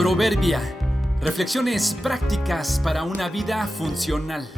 Proverbia. Reflexiones prácticas para una vida funcional.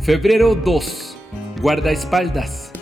Febrero 2. Guardaespaldas.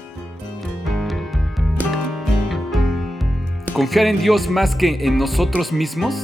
Confiar en Dios más que en nosotros mismos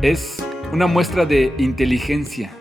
es una muestra de inteligencia.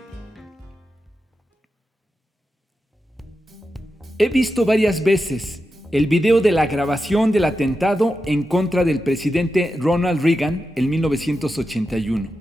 He visto varias veces el video de la grabación del atentado en contra del presidente Ronald Reagan en 1981.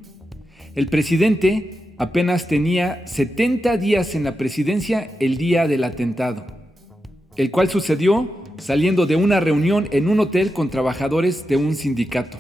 El presidente apenas tenía 70 días en la presidencia el día del atentado, el cual sucedió saliendo de una reunión en un hotel con trabajadores de un sindicato.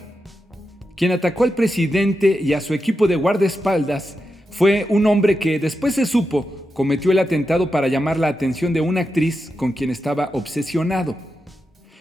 Quien atacó al presidente y a su equipo de guardaespaldas fue un hombre que después se supo cometió el atentado para llamar la atención de una actriz con quien estaba obsesionado.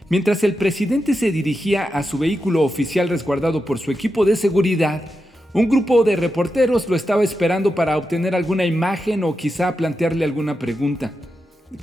Mientras el presidente se dirigía a su vehículo oficial resguardado por su equipo de seguridad, un grupo de reporteros lo estaba esperando para obtener alguna imagen o quizá plantearle alguna pregunta.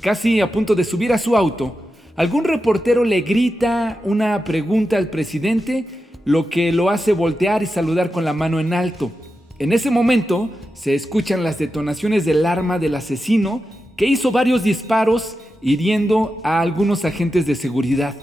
Casi a punto de subir a su auto, algún reportero le grita una pregunta al presidente, lo que lo hace voltear y saludar con la mano en alto. En ese momento se escuchan las detonaciones del arma del asesino que hizo varios disparos hiriendo a algunos agentes de seguridad.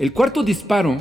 El cuarto disparo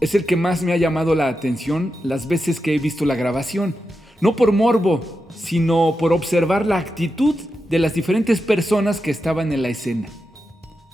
es el que más me ha llamado la atención las veces que he visto la grabación, no por morbo, sino por observar la actitud de las diferentes personas que estaban en la escena.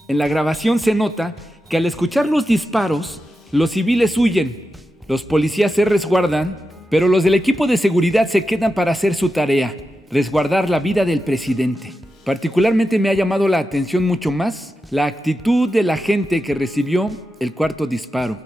En la grabación se nota que al escuchar los disparos, los civiles huyen, los policías se resguardan pero los del equipo de seguridad se quedan para hacer su tarea, resguardar la vida del presidente. Particularmente me ha llamado la atención mucho más la actitud de la gente que recibió el cuarto disparo.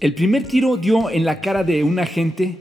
El primer tiro dio en la cara de un agente,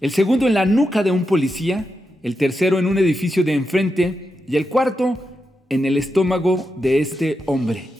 el segundo en la nuca de un policía, el tercero en un edificio de enfrente y el cuarto en el estómago de este hombre.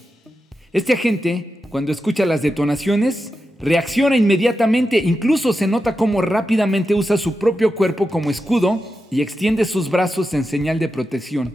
Este agente, cuando escucha las detonaciones, Reacciona inmediatamente, incluso se nota cómo rápidamente usa su propio cuerpo como escudo y extiende sus brazos en señal de protección.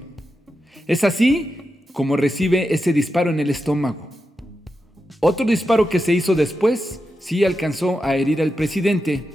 Es así como recibe ese disparo en el estómago. Otro disparo que se hizo después sí alcanzó a herir al presidente,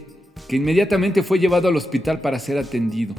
que inmediatamente fue llevado al hospital para ser atendido.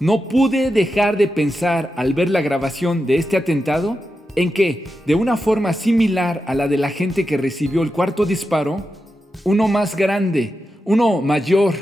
No pude dejar de pensar al ver la grabación de este atentado en que, de una forma similar a la de la gente que recibió el cuarto disparo, uno más grande, uno mayor,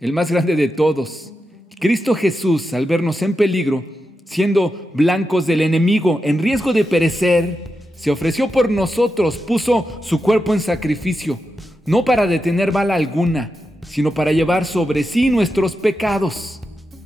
el más grande de todos, Cristo Jesús, al vernos en peligro, siendo blancos del enemigo, en riesgo de perecer, se ofreció por nosotros, puso su cuerpo en sacrificio, no para detener bala alguna, sino para llevar sobre sí nuestros pecados.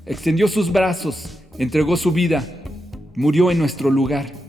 Extendió sus brazos, entregó su vida, murió en nuestro lugar.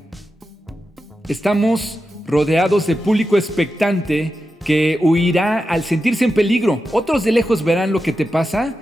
Estamos rodeados de público expectante que huirá al sentirse en peligro. Otros de lejos verán lo que te pasa,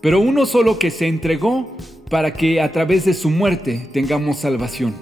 pero uno solo que se entregó para que a través de su muerte tengamos salvación.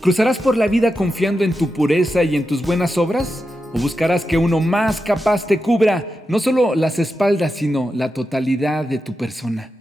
¿Cruzarás por la vida confiando en tu pureza y en tus buenas obras? ¿O buscarás que uno más capaz te cubra no solo las espaldas, sino la totalidad de tu persona?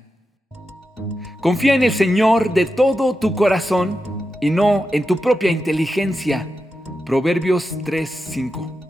Confía en el Señor de todo tu corazón y no en tu propia inteligencia. Proverbios 3:5.